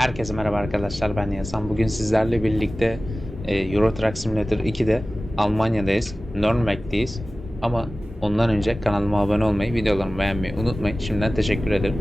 Herkese merhaba arkadaşlar ben Yasan. Bugün sizlerle birlikte e, Euro Truck Simulator 2'de Almanya'dayız. Nürnberg'deyiz. Ama ondan önce kanalıma abone olmayı, videolarımı beğenmeyi unutmayın. Şimdiden teşekkür ederim.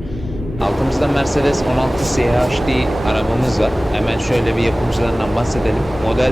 Altımızda Mercedes 16 CHD arabamız var. Hemen şöyle bir yapımcılarından bahsedelim. Model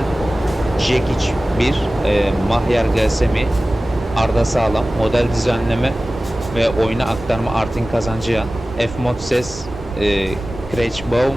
Jekic 1 e, Mahyar GSM'i Arda Sağlam Model düzenleme ve oyuna aktarma Artin Kazancıyan F-Mod ses e, Crash Baum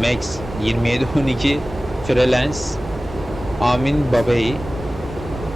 Max 2712 Freelance Amin Babey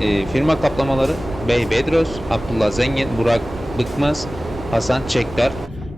e, firma kaplamaları Bey Bedros Abdullah Zengin Burak Bıkmaz Hasan Çekler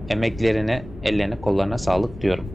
emeklerine ellerine kollarına sağlık diyorum.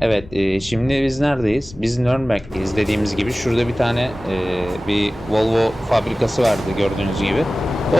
Evet e, şimdi biz neredeyiz? Biz Nürnberg'deyiz dediğimiz gibi. Şurada bir tane e, bir Volvo fabrikası vardı gördüğünüz gibi.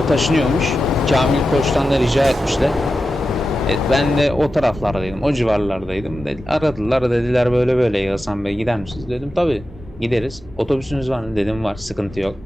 O taşınıyormuş. Kamil Koç'tan da rica etmişler. Evet, ben de o taraflardaydım, o civarlardaydım. Aradılar dediler böyle böyle ya Hasan Bey gider misiniz? Dedim tabii gideriz. Otobüsünüz var mı? Dedim var sıkıntı yok.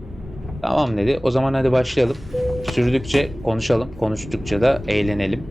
Tamam dedi. O zaman hadi başlayalım. Sürdükçe konuşalım. Konuştukça da eğlenelim.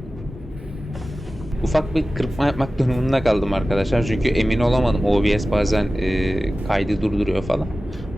Ufak bir kırpma yapmak durumunda kaldım arkadaşlar. Çünkü emin olamadım. OBS bazen e, kaydı durduruyor falan.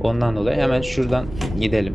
Ondan dolayı hemen şuradan gidelim.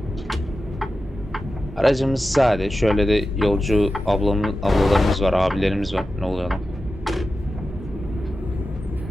Aracımız sade. Şöyle de yolcu ablamız, ablalarımız var, abilerimiz var. Ne oluyor lan?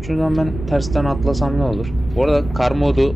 Şuradan ben tersten atlasam ne olur? Bu arada kar modu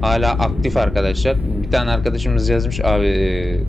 hala aktif arkadaşlar. Bir tane arkadaşımız yazmış abi e,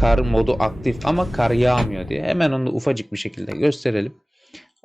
kar modu aktif ama kar yağmıyor diye. Hemen onu ufacık bir şekilde gösterelim.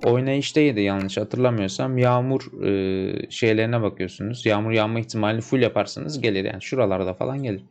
Oynayıştaydı yanlış hatırlamıyorsam. Yağmur e, şeylerine bakıyorsunuz. Yağmur yağma ihtimali full yaparsanız gelir yani şuralarda falan gelir.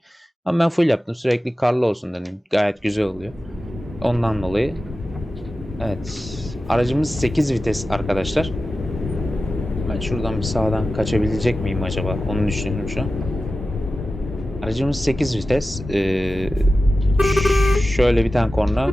Ama ben full yaptım. Sürekli karlı olsun dedim. Gayet güzel oluyor. Ondan dolayı. Evet. Aracımız 8 vites arkadaşlar. Ben şuradan bir sağdan kaçabilecek miyim acaba? Onu düşünüyorum şu an. Aracımız 8 vites. Ee, şöyle bir tane korna.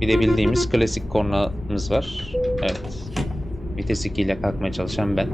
Bir de bildiğimiz klasik kornamız var. Evet. Vites 2 ile kalkmaya çalışan ben.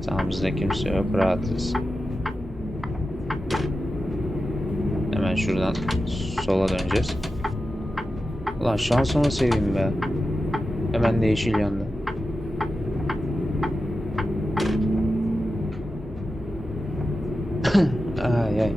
Sağımızda kimse yok. Rahatız. Hemen şuradan sola döneceğiz. Ulan şansımı seveyim be. Hemen de yeşil yandı. ay ay.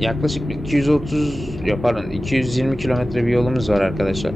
Yaklaşık bir 230 ya pardon 220 kilometre bir yolumuz var arkadaşlar.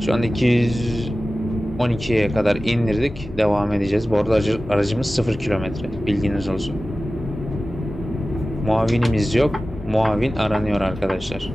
Şu anda 212'ye kadar indirdik. Devam edeceğiz. Bu arada aracı- aracımız 0 kilometre. Bilginiz olsun. Muavinimiz yok. Muavin aranıyor arkadaşlar.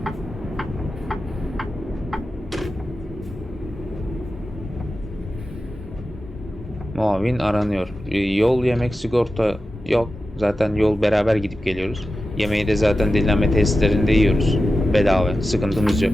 Muavin aranıyor. Ee, Yol yemek sigorta yok. Zaten yol beraber gidip geliyoruz. Yemeği de zaten dinlenme tesislerinde yiyoruz. Bedava. Sıkıntımız yok.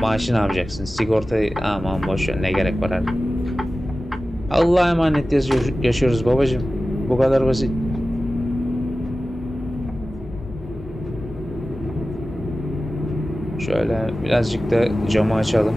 Maaşı ne yapacaksın? Sigortayı aman boş ver ne gerek var artık. Allah'a emanet yaşıyoruz babacım. Bu kadar basit. Şöyle birazcık da camı açalım.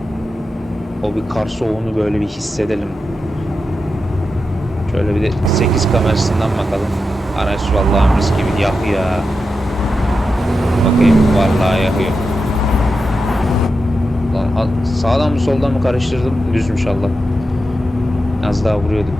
O bir kar soğuğunu böyle bir hissedelim. Şöyle bir de 8 kamerasından bakalım. Araç vallahi mis gibi yakıyor. Bakayım vallahi yakıyor. Sağdan mı soldan mı karıştırdım? Düzmüş Allah. Az daha vuruyordum.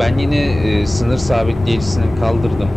Ben yine e, sınır sabitleyicisini kaldırdım.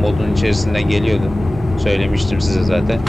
Modun içerisinde geliyordu. Söylemiştim size zaten.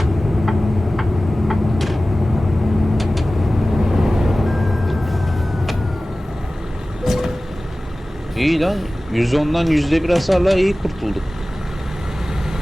İyi lan. 110'dan %1 hasarla iyi kurtulduk.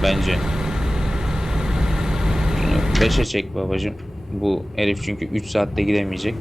Bence. Şunu 5'e çek babacım. Bu herif çünkü 3 saatte gidemeyecek.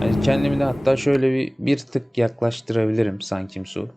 Yani kendimi de hatta şöyle bir, bir tık yaklaştırabilirim sanki su.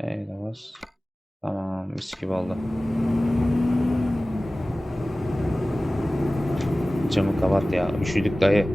Evet bas. Tamam mis gibi oldu. Camı kapat ya. Üşüdük dayı.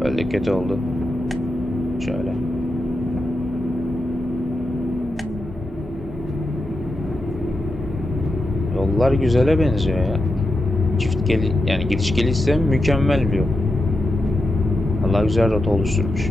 Böyle kötü oldu. Şöyle. Yollar güzele benziyor ya. çift geli yani gidiş gelişse mükemmel bir yol. Allah güzel rota oluşturmuş.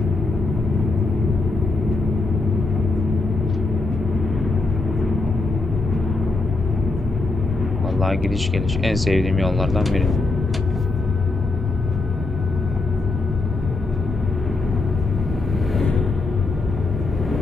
Vallahi gidiş geliş en sevdiğim yollardan biri.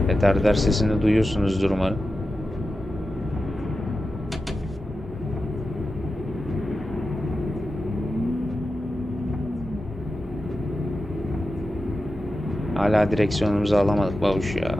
Veteriner sesini duyuyorsunuzdur umarım. Hala direksiyonumuzu alamadık babuş ya.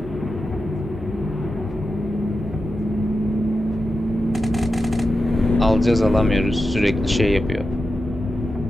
Alacağız alamıyoruz. Sürekli şey yapıyor.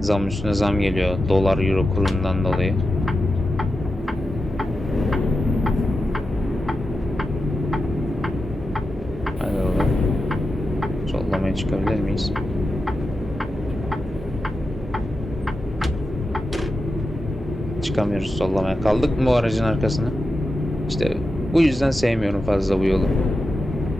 Zam üstüne zam geliyor. Dolar euro kurundan dolayı. Hadi bakalım. Sollamaya çıkabilir miyiz? Çıkamıyoruz sollamaya. Kaldık mı bu aracın arkasına? İşte bu yüzden sevmiyorum fazla bu yolu.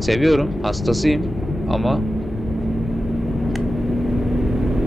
Seviyorum, hastasıyım ama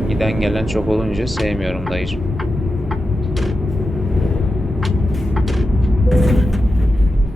giden gelen çok olunca sevmiyorum dayıcım.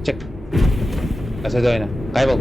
Çık. Ötede oyna. Kaybol.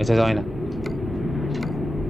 Ötede oyna.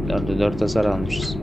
Dörde dört hasar almışız.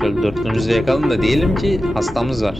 Şöyle dörtlüğümüzde yakalım da diyelim ki hastamız var.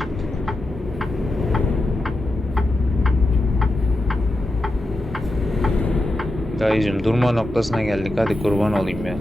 Dayıcım durma noktasına geldik. Hadi kurban olayım ya.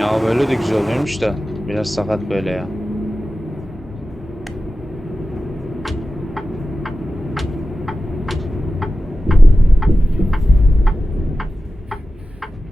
Ya böyle de güzel oluyormuş da. Biraz sakat böyle ya.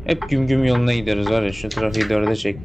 Hep güm güm yoluna gideriz var ya şu trafiği dörde çek.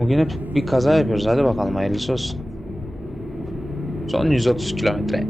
Bugün hep bir kaza yapıyoruz. Hadi bakalım hayırlısı olsun. Son 130 kilometre.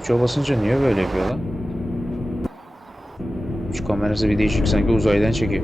Uçağa basınca niye böyle yapıyor lan? Uç kamerası bir değişik sanki uzaydan çekiyor.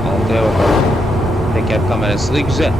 Altıya bakalım. Kamerası da güzel.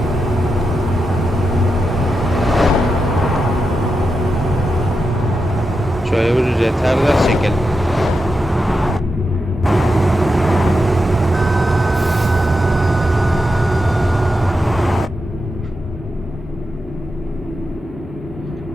Şöyle bir retarder çekelim.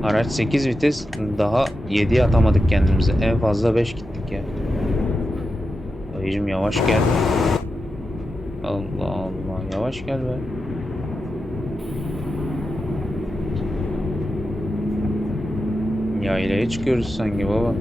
Araç 8 vites daha 7'ye atamadık kendimize. En fazla 5 gittik ya. Dayıcım yavaş gel. Allah Allah yavaş gel be. Yaylaya çıkıyoruz sanki baba.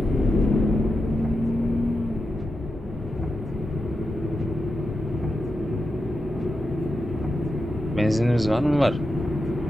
Benzinimiz var mı? Var.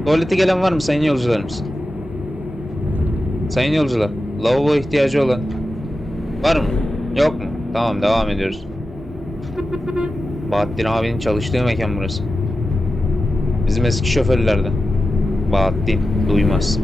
Tuvalete gelen var mı sayın yolcularımız? Sayın yolcular, lavabo ihtiyacı olan var mı? Yok mu? Tamam devam ediyoruz. Bahattin abinin çalıştığı mekan burası. Bizim eski şoförlerden. Bahattin duymaz.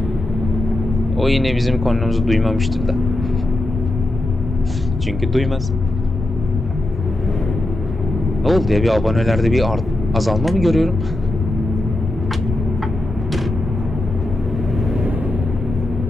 O yine bizim konumuzu duymamıştır da. Çünkü duymaz. Ne oldu ya bir abonelerde bir art azalma mı görüyorum?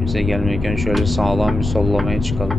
Bize gelmiyorken şöyle sağlam bir sollamaya çıkalım.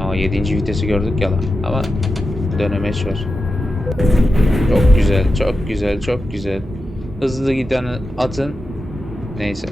Aa 7. vitesi gördük ya lan. Ama dönemeç var. Çok güzel, çok güzel, çok güzel. Hızlı giden atın. Neyse.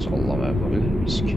Sollama yapabilir miyiz ki?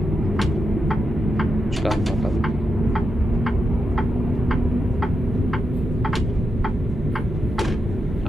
Çıkar bakalım.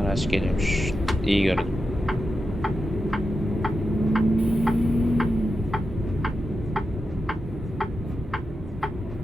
Araç geliyormuş. İyi görün.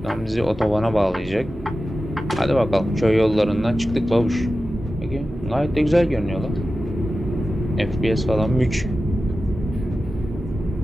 Tam bizi otobana bağlayacak. Hadi bakalım köy yollarından çıktık babuş. Peki gayet de güzel görünüyor lan. FPS falan müç.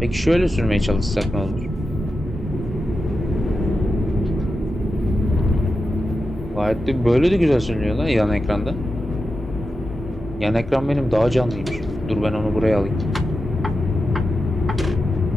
Peki şöyle sürmeye çalışsak ne olur? Gayet de böyle de güzel sürünüyor lan yan ekranda. Yan ekran benim daha canlıymış. Dur ben onu buraya alayım.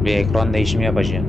Bir ekran değişimi yapacağım.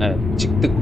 Evet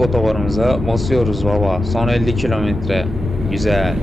otobanımıza basıyoruz baba. Son 50 kilometre. Güzel.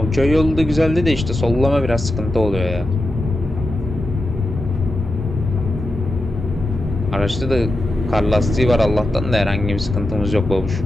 O köy yolu da güzeldi de işte sollama biraz sıkıntı oluyor ya. Araçta da kar lastiği var Allah'tan da herhangi bir sıkıntımız yok babuş.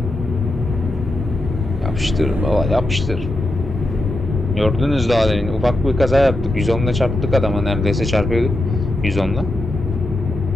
Yapıştır baba yapıştır. Gördünüz daha demin ufak bir kaza yaptık. 110'la çarptık adama neredeyse çarpıyorduk. 110'la.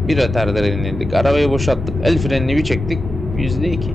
Bir retarder indirdik. Arabayı boşalttık. El frenini bir çektik. Yüzde iki.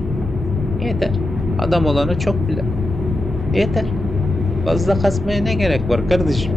Yeter. Adam olanı çok bile. Yeter. Fazla kasmaya ne gerek var kardeşim?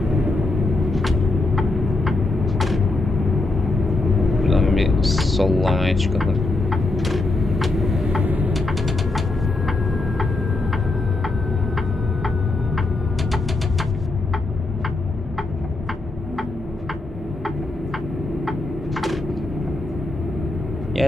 Buradan bir sollamaya çıkalım.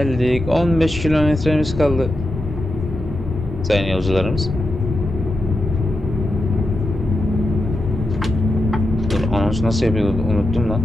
Geldik. 15 kilometremiz kaldı. Sayın yolcularımız. Dur anons nasıl yapıyordu unuttum lan.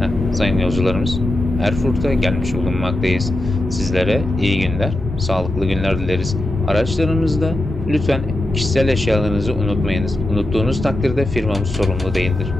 Heh, sayın yolcularımız. Erfurt'a gelmiş bulunmaktayız. Sizlere iyi günler, sağlıklı günler dileriz. Araçlarınızda lütfen kişisel eşyalarınızı unutmayınız. Unuttuğunuz takdirde firmamız sorumlu değildir.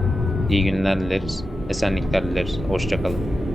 İyi günler dileriz. Esenlikler dileriz. Hoşçakalın.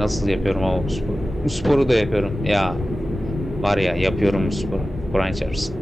Nasıl yapıyorum ama bu sporu? Bu sporu da yapıyorum. Ya var ya yapıyorum bu sporu. Kur'an çarpsın.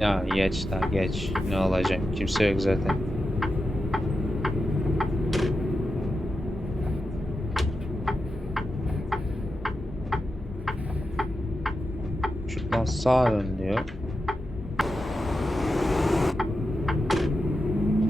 Ya geç daha geç. Ne olacak? Kimse yok zaten. Şuradan sağa dön diyor.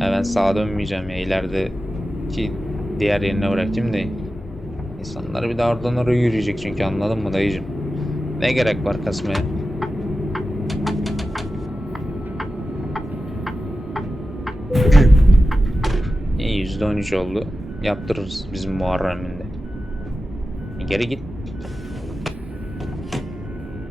Ya ben sağa dönmeyeceğim ya ileride ki diğer yerine bırakayım da insanlar bir daha oradan oraya yürüyecek çünkü anladın mı dayıcım? Ne gerek var kasmaya? İyi %13 oldu. Yaptırırız bizim Muharrem'inde. Geri git.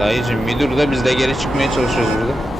Dayıcım bir dur da biz de geri çıkmaya çalışıyoruz burada.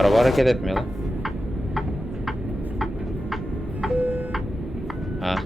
Araba hareket etmiyor lan. Ha.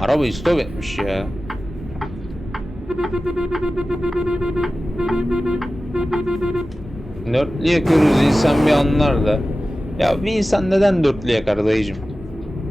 Araba stop etmiş ya. Dörtlü yakıyoruz insan bir anlar da. Ya bir insan neden dörtlü yakar dayıcım?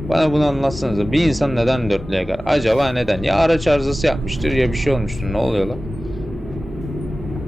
Bana bunu anlatsanıza. Bir insan neden dörtlü yakar? Acaba neden? Ya araç arızası yapmıştır ya bir şey olmuştur. Ne oluyor lan?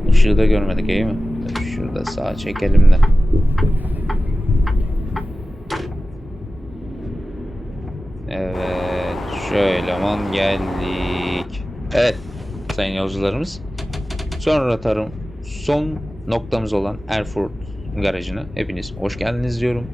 Işığı da görmedik iyi mi? Şurada sağa çekelim de. Evet, şöyle aman geldik. Evet, sayın yolcularımız. Sonra tarım son noktamız olan Erfurt garajına hepiniz hoş geldiniz diyorum.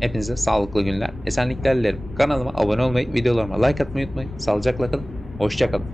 Hepinize sağlıklı günler, esenlikler dilerim. Kanalıma abone olmayı, videolarıma like atmayı unutmayın. Sağlıcakla kalın, hoşça kalın.